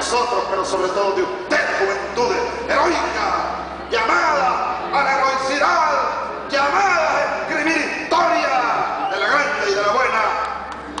nosotros, pero sobre todo de usted, juventud heroica, llamada a la heroicidad, llamada a escribir historia de la grande y de la buena.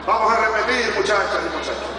Vamos a repetir, muchachas y muchachos.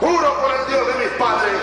Juro por el Dios de mis padres.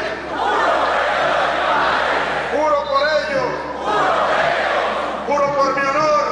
Juro por ellos. Juro por mi honor.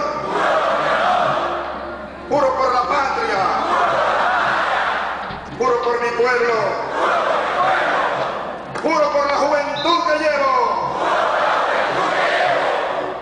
Juro por la patria. Juro por mi pueblo. Juro por la juventud que llevo.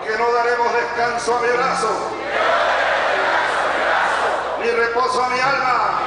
Que no daremos descanso a mi brazo. Ni reposo a mi alma.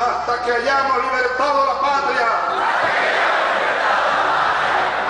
Hasta que hayamos libertado la patria.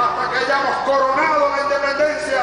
Hasta que hayamos coronado la independencia.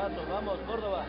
Vamos, Córdoba.